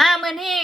อ่าเมื่อที่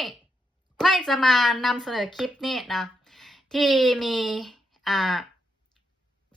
ไพ่จะมานำเสนอคลิปนี้นะที่มีอ่า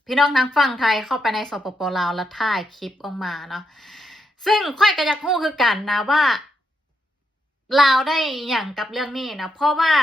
พี่น้องทางฝั่งไทยเข้าไปในสปปลาวแล้วถ่ายคลิปออกมาเนาะซึ่งค่อยกระยักหู้คือกันนะว่าลาวได้อย่างกับเรื่องนี้นะเพราะว่า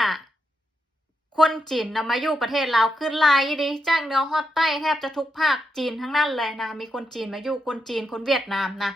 คนจีนนะมาอยู่ประเทศลาวขึ้นลายดีจ้างเนื้อฮอดใต้แทบจะทุกภาคจีนทั้งนั้นเลยนะมีคนจีนมาอยู่คนจีนคนเวียดนามนะ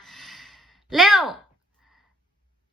แล้ว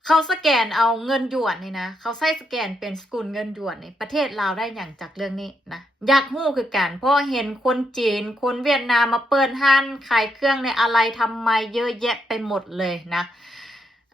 เขาสแกนเอาเงินหยวนนี่นะ เขาใช้สแกนเป็นสกุลเงินหยวนในประเทศลาวได้อย่างจากเรื่องนี้นะอยากหู้คือกันเพราะเห็นคนจีน คนเวียดนามมาเปิดห้านขายเครื่องในอะไรทำไมเยอะแยะไปหมดเลยนะ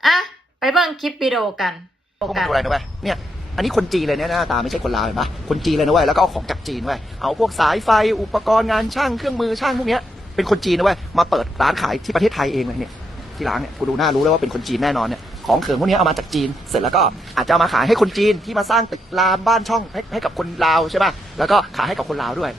อะไปเบิ่งคลิปวิดีโอกันพวกมึงดูอะไรนะเว้ยเนี่ยอันนี้คนจีนเลยเนี่ยหน้าตาไม่ใช่คนลาวเห็นปะคนจีนเลยนะเว้ยแล้วก็เอาของจากจีนเว้ยเอาพวกสายไฟอุปกรณ์งานช่างเครื่องมือช่างพวกเนี้ยเป็นคนจีนนะเว้ยมาเปิดร้านขายที่ประเทศไทยเองเลยเนี่ยที่ร้านเนี่ยกูดูหน้ารู้แล้วว่าเป็นคนจีนแน่นอนเนี่ย ของเขิงพวกนี้เอามาจากจีน เสร็จแล้วก็อาจจะเอามาขายให้คนจีนที่มาสร้างตึกรามบ้านช่องให้ให้กับคนลาวใช่ป่ะแล้วก็ขายให้กับคนลาวด้วย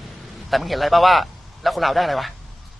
แต่มึงเห็นอะไรป่ะว่า แล้วคนลาวได้อะไรวะ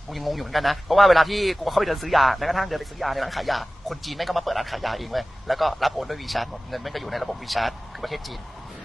กูยังงงอยู่เหมือนกันนะ เพราะว่าเวลาที่กูเข้าไปเดินซื้อยาแม้กระทั่งเดินไปซื้อยาในร้านขายยา คนจีนแม่งก็มาเปิดร้านขายยาเองเว้ย แล้วก็รับโอนด้วยวีแชทหมด เงินแม่งก็อยู่ในระบบวีแชทคือประเทศจีน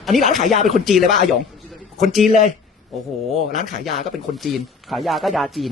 อันนี้ร้านขายยาเป็นคนจีนเลยป่ะอาหยง คนจีนเลย โอ้โห ร้านขายยาก็เป็นคนจีน ขายยาก็ยาจีน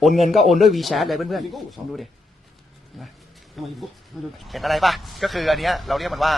โอนเงินก็โอนด้วยวีแชทเลยเพื่อนๆ ดูดิ เห็นอะไรป่ะก็คืออันเนี้ยเราเรียกมันว่า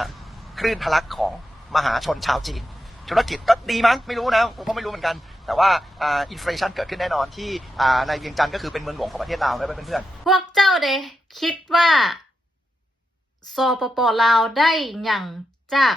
คลื่นทะลักของมหาชนชาวจีน ธุรกิจก็ดีมั้งไม่รู้นะผมก็ไม่รู้เหมือนกัน แต่ว่าอ่าอินฟลชันเกิดขึ้นแน่นอนที่อ่าในเวียงจันทร์ก็คือเป็นเมืองหลวงของประเทศลาวนะเพื่อนพวกเจ้าเดคิดว่าสปปลาวได้อย่างจาก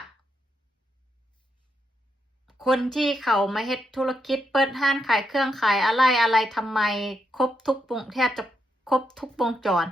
คนที่เขามาเฮ็ดธุรกิจเปิดห้านขายเครื่องขายอะไรอะไรทำไมครบทุกวงแทบจะครบทุกวงจร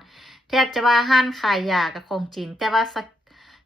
แทบจะว่าห้านขายยากับของจีน แต่ว่าส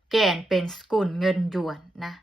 แกนเป็นสกุลเงินหยวนนะ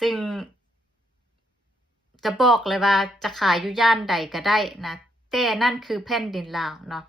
ซึ่ง จะบอกเลยว่าจะขายอยู่ย่านใดก็ได้นะ แต่นั่นคือแผ่นดินลาวเนาะ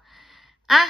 อะ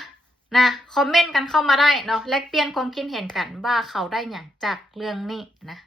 นะ คอมเมนต์กันเข้ามาได้เนาะแลกเปลี่ยนความคิดเห็นกันว่าเขาได้อย่างจากเรื่องนี้นะ